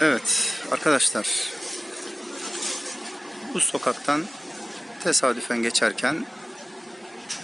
Evet arkadaşlar bu sokaktan tesadüfen geçerken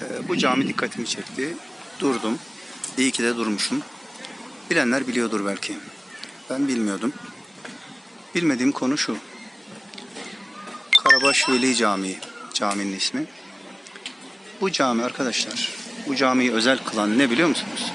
e, bu cami dikkatimi çekti. Durdum. İyi ki de durmuşum. Bilenler biliyordur belki. Ben bilmiyordum. Bilmediğim konu şu. Karabaş Veli Camii. Caminin ismi. Bu cami arkadaşlar. Bu camiyi özel kılan ne biliyor musunuz?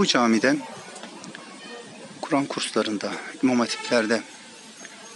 Bu camiden Kur'an kurslarında, imam hatiplerde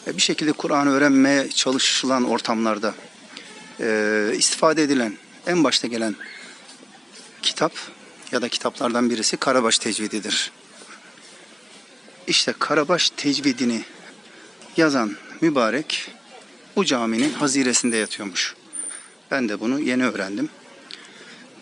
ve bir şekilde Kur'an'ı öğrenmeye çalışılan ortamlarda e, istifade edilen, en başta gelen kitap ya da kitaplardan birisi Karabaş Tecvididir. İşte Karabaş Tecvidini yazan mübarek bu caminin haziresinde yatıyormuş. Ben de bunu yeni öğrendim.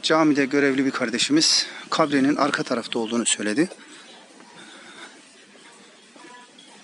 Camide görevli bir kardeşimiz kabrinin arka tarafta olduğunu söyledi.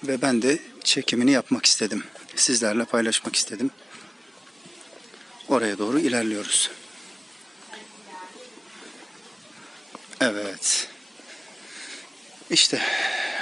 Ve ben de çekimini yapmak istedim. Sizlerle paylaşmak istedim. Oraya doğru ilerliyoruz. Evet. İşte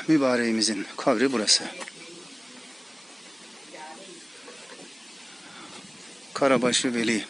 mübareğimizin kabri burası. Karabaşı Veli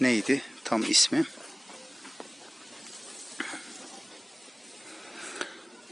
neydi tam ismi?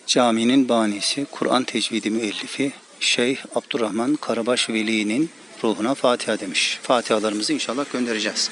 Caminin banisi, Kur'an tecvidi müellifi Şeyh Abdurrahman Karabaş Veli'nin ruhuna Fatiha demiş. Fatihalarımızı inşallah göndereceğiz.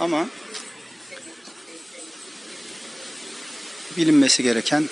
Ama bilinmesi gereken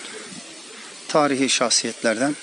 tarihi şahsiyetlerden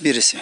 birisi.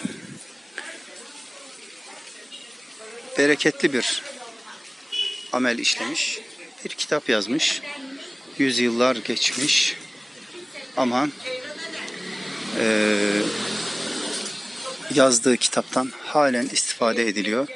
Bereketli bir amel işlemiş. Bir kitap yazmış. Yüzyıllar geçmiş. Ama eee, yazdığı kitaptan halen istifade ediliyor.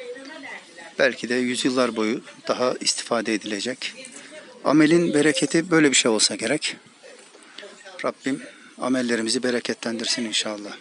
Belki de yüzyıllar boyu daha istifade edilecek. Amelin bereketi böyle bir şey olsa gerek. Rabbim amellerimizi bereketlendirsin inşallah.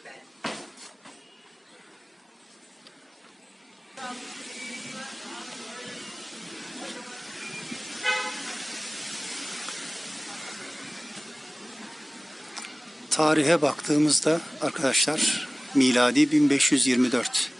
Tarihe baktığımızda arkadaşlar miladi 1524.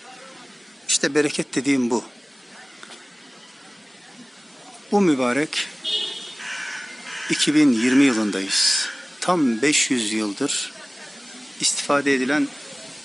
İşte bereket dediğim bu. Bu mübarek 2020 yılındayız. Tam 500 yıldır istifade edilen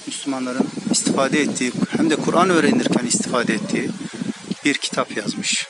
Müslümanların istifade ettiği hem de Kur'an öğrenirken istifade ettiği bir kitap yazmış.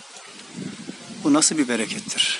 Bu nasıl bir berekettir?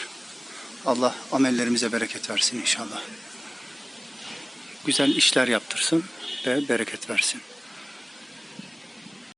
Allah amellerimize bereket versin inşallah güzel işler yaptırsın ve bereket versin.